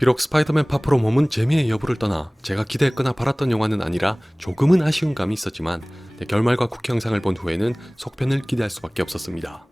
비록 스파이더맨 파프롬 홈은 재미의 여부를 떠나 제가 기대했거나 바랐던 영화는 아니라 조금은 아쉬운 감이 있었지만 네, 결말과 쿠키 영상을 본 후에는 속편을 기대할 수밖에 없었습니다.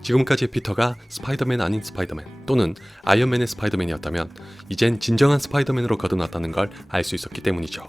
지금까지의 피터가 스파이더맨 아닌 스파이더맨 또는 아이언맨의 스파이더맨이었다면 이젠 진정한 스파이더맨으로 거듭났다는 걸 알 수 있었기 때문이죠.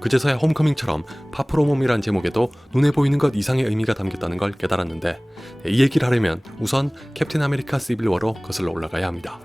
그제서야 홈커밍처럼 파프로몸이란 제목에도 눈에 보이는 것 이상의 의미가 담겼다는 걸 깨달았는데 네, 이 얘기를 하려면 우선 캡틴 아메리카 시빌워로 거슬러 올라가야 합니다.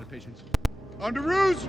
Under ruse!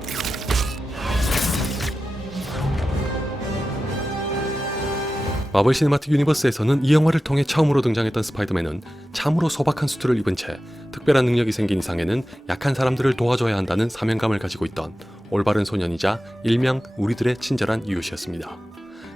마블 시네마틱 유니버스에서는 이 영화를 통해 처음으로 등장했던 스파이더맨은 참으로 소박한 수트를 입은 채 특별한 능력이 생긴 이상에는 약한 사람들을 도와줘야 한다는 사명감을 가지고 있던 올바른 소년이자 일명 우리들의 친절한 이웃이었습니다.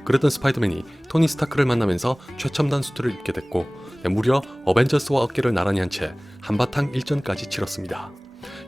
그랬던 스파이더맨이 토니 스타크를 만나면서 최첨단 수트를 입게 됐고 무려 어벤져스와 어깨를 나란히 한 채 한바탕 일전까지 치렀습니다.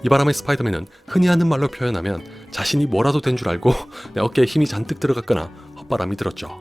이 바람에 스파이더맨은 흔히 하는 말로 표현하면 자신이 뭐라도 된 줄 알고 내 어깨에 힘이 잔뜩 들어갔거나 헛바람이 들었죠.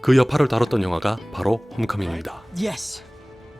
그 여파를 다뤘던 영화가 바로 홈커밍입니다. Yes.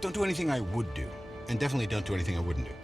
Don't do anything I would do, and definitely don't do anything I wouldn't do.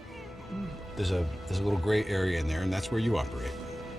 There's a there's a little gray area in there, and that's where you operate.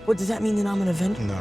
What does that mean that I'm an Avenger? No.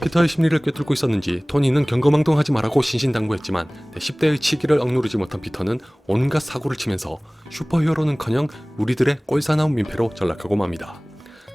피터의 심리를 꿰뚫고 있었는지 토니는 경거망동하지 말라고 신신당부했지만 10대의 치기를 억누르지 못한 피터는 온갖 사고를 치면서 슈퍼히어로는커녕 우리들의 꼴사나운 민폐로 전락하고 맙니다.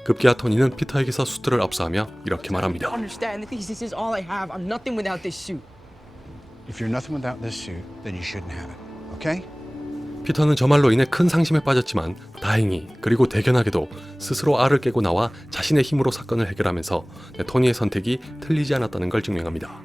급기야 토니는 피터에게서 수트를 압수하며 이렇게 말합니다. Understand that this is all I have. I'm nothing without this suit. If you're nothing without this suit, then you shouldn't have it. Okay? 피터는 저 말로 인해 큰 상심에 빠졌지만 다행히 그리고 대견하게도 스스로 알을 깨고 나와 자신의 힘으로 사건을 해결하면서 토니의 선택이 틀리지 않았다는 걸 증명합니다.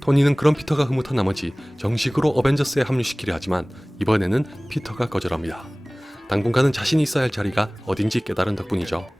토니는 그런 피터가 흐뭇한 나머지 정식으로 어벤져스에 합류시키려 하지만 이번에는 피터가 거절합니다. 당분간은 자신이 있어야 할 자리가 어딘지 깨달은 덕분이죠.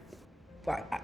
But I,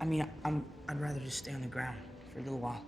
I mean, I'm. I'd rather just stay on the ground for a little while.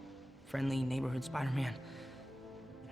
Friendly neighborhood Spider-Man.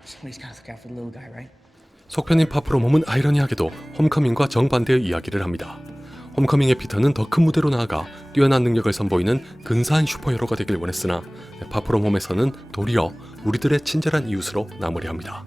Somebody's gotta look out for the little guy, right? 속편인 파프로몸은 아이러니하게도 홈커밍과 정반대의 이야기를 합니다. 홈커밍의 피터는 더 큰 무대로 나아가 뛰어난 능력을 선보이는 근사한 슈퍼히어로가 되길 원했으나 파프로몸에서는 도리어 우리들의 친절한 이웃으로 마무리합니다.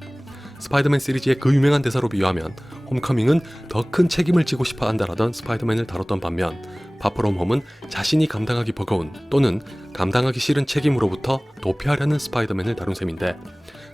스파이더맨 시리즈의 그 유명한 대사로 비유하면 홈커밍은 더 큰 책임을 지고 싶어 한다라던 스파이더맨을 다뤘던 반면 파프롬홈은 자신이 감당하기 버거운 또는 감당하기 싫은 책임으로부터 도피하려는 스파이더맨을 다룬 셈인데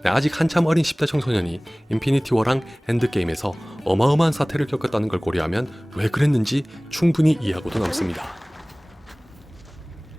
네, 아직 한참 어린 10대 청소년이 인피니티 워랑 엔드게임에서 어마어마한 사태를 겪었다는 걸 고려하면 왜 그랬는지 충분히 이해하고도 남습니다.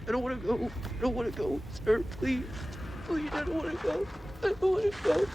I don't want to go. I don't want to go, sir. Please. Please, I don't want to go. I don't want to go.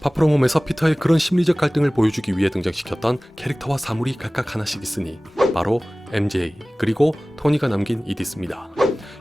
파프로몸에서 피터의 그런 심리적 갈등을 보여주기 위해 등장시켰던 캐릭터와 사물이 각각 하나씩 있으니 바로 MJ 그리고 토니가 남긴 이디스입니다.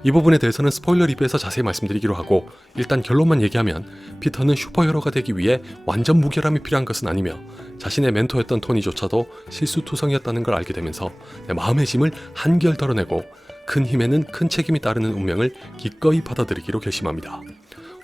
이 부분에 대해서는 스포일러 리뷰에서 자세히 말씀드리기로 하고 일단 결론만 얘기하면 피터는 슈퍼히어로가 되기 위해 완전 무결함이 필요한 것은 아니며 자신의 멘토였던 토니조차도 실수투성이었다는 걸 알게 되면서 내 마음의 짐을 한결 덜어내고 큰 힘에는 큰 책임이 따르는 운명을 기꺼이 받아들이기로 결심합니다.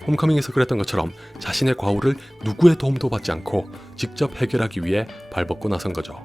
홈커밍에서 그랬던 것처럼 자신의 과오를 누구의 도움도 받지 않고 직접 해결하기 위해 발벗고 나선 거죠.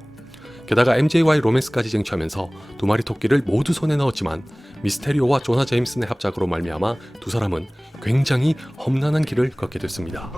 게다가 MJ와의 로맨스까지 쟁취하면서 두 마리 토끼를 모두 손에 넣었지만 미스테리오와 조나 제임슨의 합작으로 말미암아 두 사람은 굉장히 험난한 길을 걷게 됐습니다.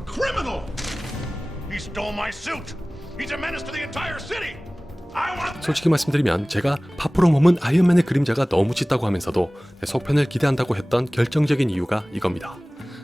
솔직히 말씀드리면 제가 파프로몸은 아이언맨의 그림자가 너무 짙다고 하면서도 속편을 기대한다고 했던 결정적인 이유가 이겁니다.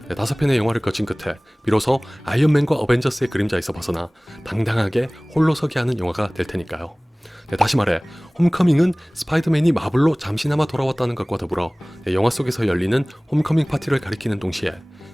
네, 다섯 편의 영화를 거친 끝에 비로소 아이언맨과 어벤져스의 그림자에서 벗어나 당당하게 홀로 서게 하는 영화가 될 테니까요. 네, 다시 말해 홈커밍은 스파이더맨이 마블로 잠시나마 돌아왔다는 것과 더불어 네, 영화 속에서 열리는 홈커밍 파티를 가리키는 동시에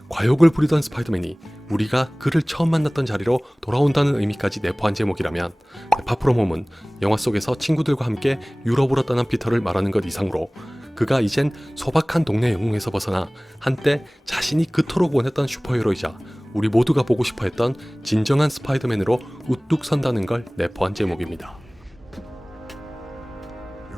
과욕을 부리던 스파이더맨이 우리가 그를 처음 만났던 자리로 돌아온다는 의미까지 내포한 제목이라면 네, 파프로몸은 영화 속에서 친구들과 함께 유럽으로 떠난 피터를 말하는 것 이상으로 그가 이젠 소박한 동네 영웅에서 벗어나 한때 자신이 그토록 원했던 슈퍼히어로이자 우리 모두가 보고 싶어 했던 진정한 스파이더맨으로 우뚝 선다는 걸 내포한 제목입니다.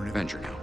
An Avenger now.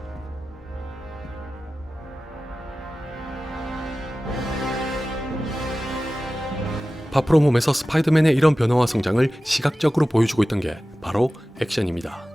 파프로몸에서 스파이더맨의 이런 변화와 성장을 시각적으로 보여주고 있던 게 바로 액션입니다.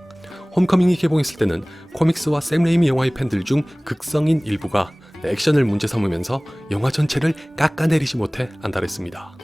홈커밍이 개봉했을 때는 코믹스와 샘 레이미 영화의 팬들 중 극성인 일부가 액션을 문제 삼으면서 영화 전체를 깎아내리지 못해 안달했습니다.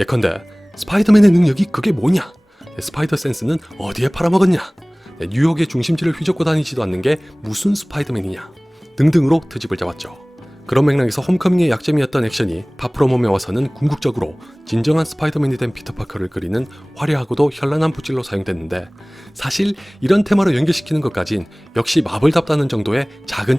예컨대 스파이더맨의 능력이 그게 뭐냐? 스파이더 센스는 어디에 팔아먹었냐? 뉴욕의 중심지를 휘젓고 다니지도 않는 게 무슨 스파이더맨이냐? 등등으로 트집을 잡았죠. 그런 맥락에서 홈커밍의 약점이었던 액션이 파프로몸에 와서는 궁극적으로 진정한 스파이더맨이 된 피터 파커를 그리는 화려하고도 현란한 붓질로 사용됐는데 사실 이런 테마로 연결시키는 것까진 역시 마블답다는 정도의 작은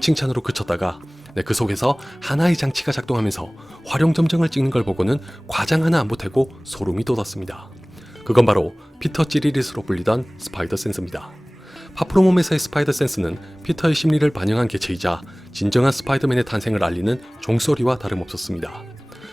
칭찬으로 그쳤다가 네, 그 속에서 하나의 장치가 작동하면서 활용 점정을 찍는 걸 보고는 과장 하나 안 보태고 소름이 돋았습니다. 그건 바로 피터 찌리릿으로 불리던 스파이더 센스입니다. 파프로몸에서의 스파이더 센스는 피터의 심리를 반영한 개체이자 진정한 스파이더맨의 탄생을 알리는 종소리와 다름없었습니다.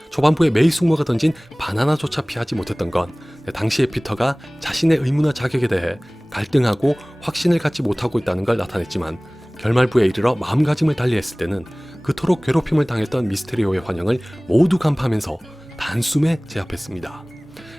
초반부에 메이 숙모가 던진 바나나조차 피하지 못했던 건 당시의 피터가 자신의 의무나 자격에 대해 갈등하고 확신을 갖지 못하고 있다는 걸 나타냈지만 결말부에 이르러 마음가짐을 달리했을 때는 그토록 괴롭힘을 당했던 미스테리오의 환영을 모두 간파하면서 단숨에 제압했습니다.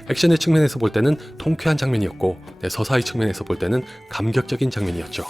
액션의 측면에서 볼 때는 통쾌한 장면이었고 네, 서사의 측면에서 볼 때는 감격적인 장면이었죠.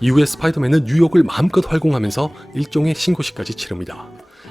이후에 스파이더맨은 뉴욕을 마음껏 활공하면서 일종의 신고식까지 치릅니다.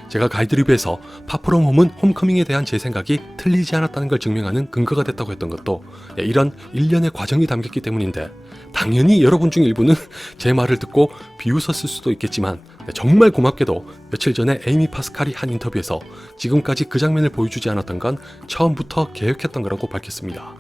제가 가이드 리뷰에서 파프롬 홈은 홈커밍에 대한 제 생각이 틀리지 않았다는 걸 증명하는 근거가 됐다고 했던 것도 예, 이런 일련의 과정이 담겼기 때문인데 당연히 여러분 중 일부는 제 말을 듣고 비웃었을 수도 있겠지만 네, 정말 고맙게도 며칠 전에 에이미 파스칼이 한 인터뷰에서 지금까지 그 장면을 보여주지 않았던 건 처음부터 계획했던 거라고 밝혔습니다.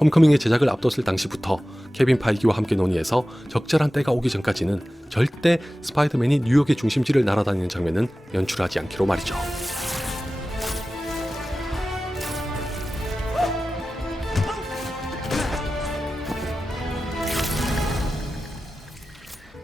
홈커밍의 제작을 앞뒀을 당시부터 케빈 파이기와 함께 논의해서 적절한 때가 오기 전까지는 절대 스파이더맨이 뉴욕의 중심지를 날아다니는 장면은 연출하지 않기로 말이죠.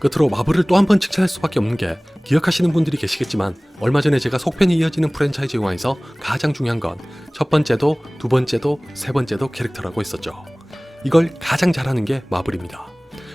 끝으로 마블을 또 한 번 칭찬할 수밖에 없는 게 기억하시는 분들이 계시겠지만 얼마 전에 제가 속편이 이어지는 프랜차이즈 영화에서 가장 중요한 건 첫 번째도 두 번째도 세 번째도 캐릭터라고 했었죠. 이걸 가장 잘하는 게 마블입니다.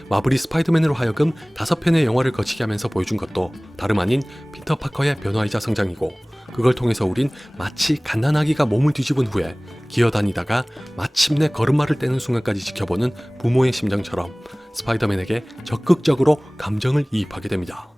마블이 스파이더맨으로 하여금 다섯 편의 영화를 거치게 하면서 보여준 것도 다름 아닌 피터 파커의 변화이자 성장이고 그걸 통해서 우린 마치 갓난아기가 몸을 뒤집은 후에 기어다니다가 마침내 걸음마를 떼는 순간까지 지켜보는 부모의 심정처럼 스파이더맨에게 적극적으로 감정을 이입하게 됩니다.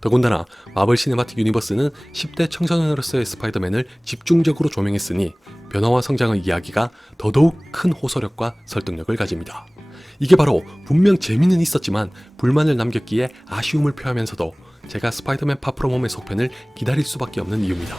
더군다나 마블 시네마틱 유니버스는 10대 청소년으로서의 스파이더맨을 집중적으로 조명했으니 변화와 성장의 이야기가 더더욱 큰 호소력과 설득력을 가집니다. 이게 바로 분명 재미는 있었지만 불만을 남겼기에 아쉬움을 표하면서도 제가 스파이더맨 파프로몸의 속편을 기다릴 수밖에 없는 이유입니다.